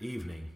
evening.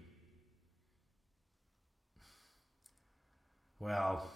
Well,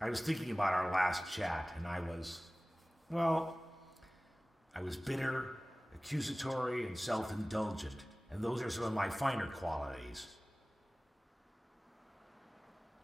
I was thinking about our last chat, and I was, well, I was bitter, accusatory, and self indulgent, and those are some of my finer qualities.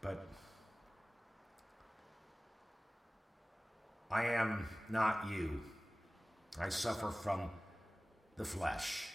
But I am not you. I suffer from the flesh,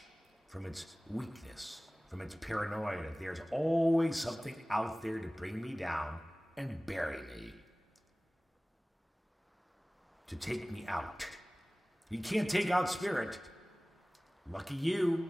from its weakness, from its paranoia. that There's always something out there to bring me down and bury me, to take me out. You can't take out spirit. Lucky you.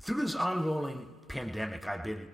Through this unrolling pandemic, I've been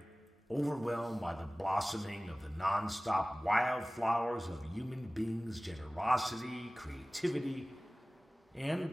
overwhelmed by the blossoming of the nonstop wildflowers of human beings' generosity, creativity, and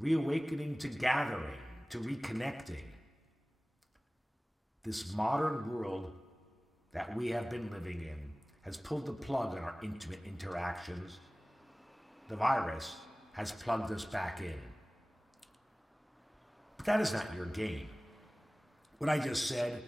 reawakening to gathering, to reconnecting. This modern world that we have been living in has pulled the plug on our intimate interactions. The virus has plugged us back in. But that is not your game. What I just said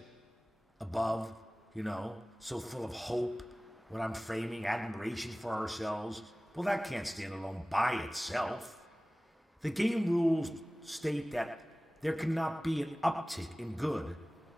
above, you know, so full of hope, what I'm framing, admiration for ourselves, well, that can't stand alone by itself. The game rules state that there cannot be an uptick in good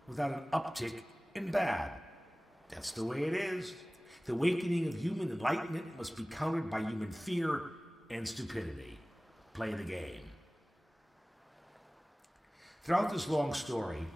without an uptick in bad. That's the way it is. The awakening of human enlightenment must be countered by human fear and stupidity. Play the game. Throughout this long story,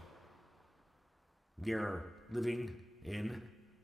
they're living in,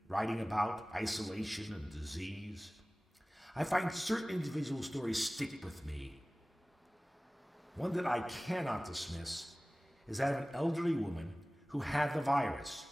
writing about isolation and disease. I find certain individual stories stick with me. One that I cannot dismiss is that of an elderly woman who had the virus.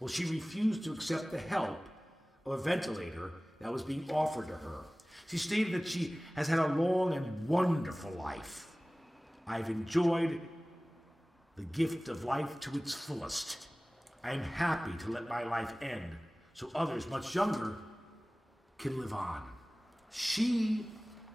Well, she refused to accept the help of a ventilator that was being offered to her. She stated that she has had a long and wonderful life. I've enjoyed the gift of life to its fullest. I am happy to let my life end so others much younger can live on. She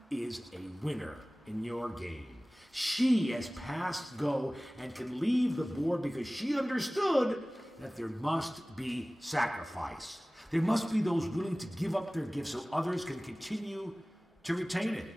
is a winner in your game. She has passed go and can leave the board because she understood that there must be sacrifice. There must be those willing to give up their gifts so others can continue to retain it.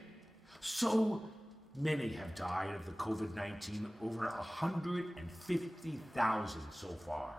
So many have died of the COVID 19, over 150,000 so far.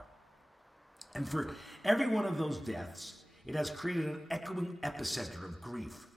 And for every one of those deaths, it has created an echoing epicenter of grief.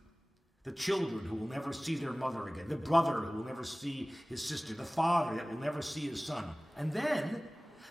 The children who will never see their mother again, the brother who will never see his sister, the father that will never see his son. And then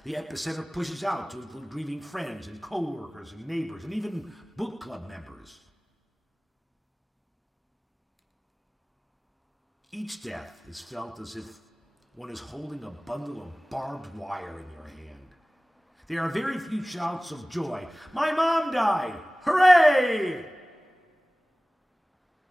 the epicenter pushes out to include grieving friends and co-workers and neighbors and even book club members. Each death is felt as if one is holding a bundle of barbed wire in your hand. There are very few shouts of joy. My mom died! Hooray!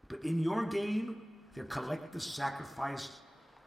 But in your game, their collective sacrifice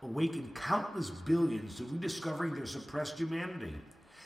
awakened countless billions to rediscovering their suppressed humanity.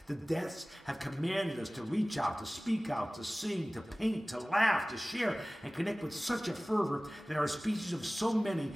The deaths have commanded us to reach out, to speak out, to sing, to paint, to laugh, to share, and connect with such a fervor that our species of so many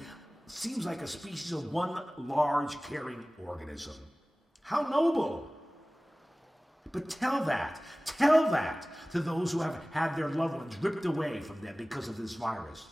seems like a species of one large caring organism. How noble! But tell that, tell that to those who have had their loved ones ripped away from them because of this virus.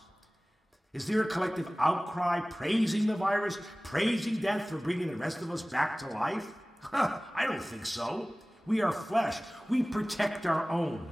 Is there a collective outcry praising the virus, praising death for bringing the rest of us back to life? I don't think so. We are flesh. We protect our own.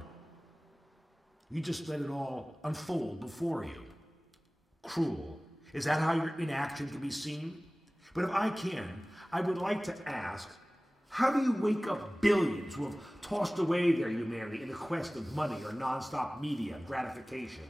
You just let it all unfold before you. Cruel. Is that how your inaction can be seen? But if I can, I would like to ask how do you wake up billions who have tossed away their humanity in the quest of money or nonstop media gratification?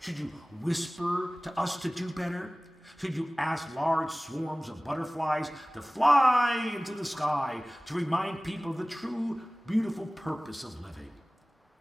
Should you whisper to us to do better? Should you ask large swarms of butterflies to fly into the sky to remind people of the true, beautiful purpose of living?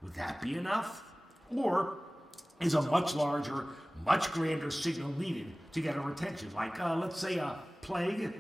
Would that be enough? Or is a much larger, much grander signal needed to get our attention, like, uh, let's say, a plague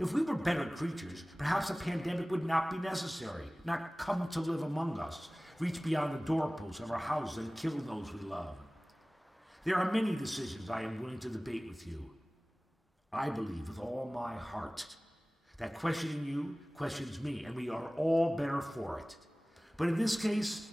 if we were better creatures, perhaps a pandemic would not be necessary, not come to live among us, reach beyond the doorposts of our houses and kill those we love. There are many decisions I am willing to debate with you. I believe with all my heart. That questioning you questions me, and we are all better for it. But in this case,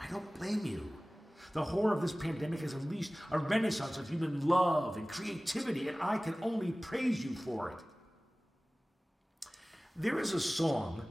I don't blame you. The horror of this pandemic has unleashed a renaissance of human love and creativity, and I can only praise you for it. There is a song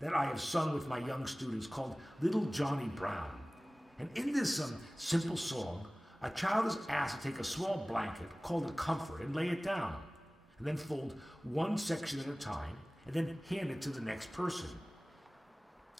that I have sung with my young students called Little Johnny Brown. And in this um, simple song, a child is asked to take a small blanket called a comfort and lay it down, and then fold one section at a time, and then hand it to the next person.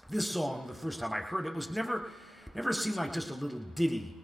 This song, the first time I heard it, was never, never seemed like just a little ditty,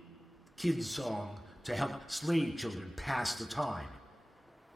kid's song to help slave children pass the time.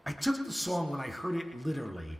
I took the song when I heard it literally.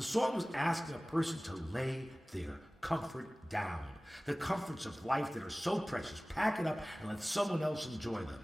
The song was asking a person to lay their comfort down. The comforts of life that are so precious, pack it up and let someone else enjoy them.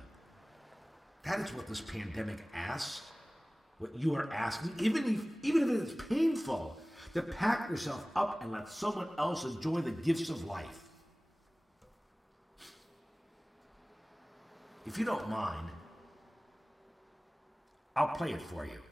That is what this pandemic asks. What you are asking, even if, even if it's painful, to pack yourself up and let someone else enjoy the gifts of life. If you don't mind, I'll play it for you.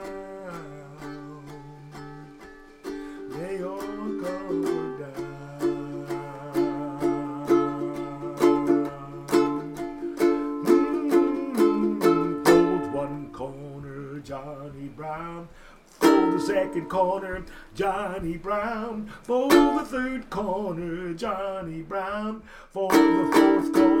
Second corner, Johnny Brown. For the third corner, Johnny Brown. For the fourth corner,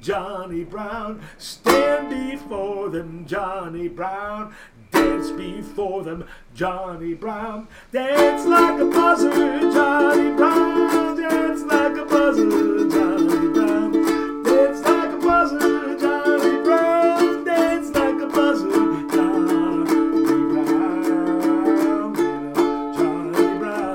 Johnny Brown. Stand before them, Johnny Brown. Dance before them, Johnny Brown. Dance like a buzzard, Johnny Brown. Dance like a buzzard, Johnny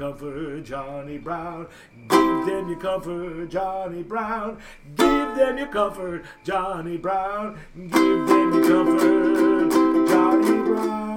comfort, Johnny Brown. Give them your comfort, Johnny Brown. Give them your comfort, Johnny Brown. Give them your comfort, Johnny Brown.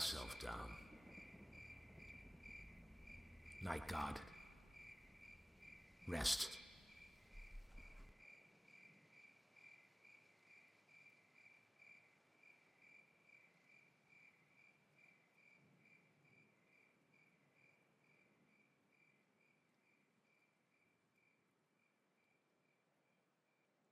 Myself down. Night God. Rest.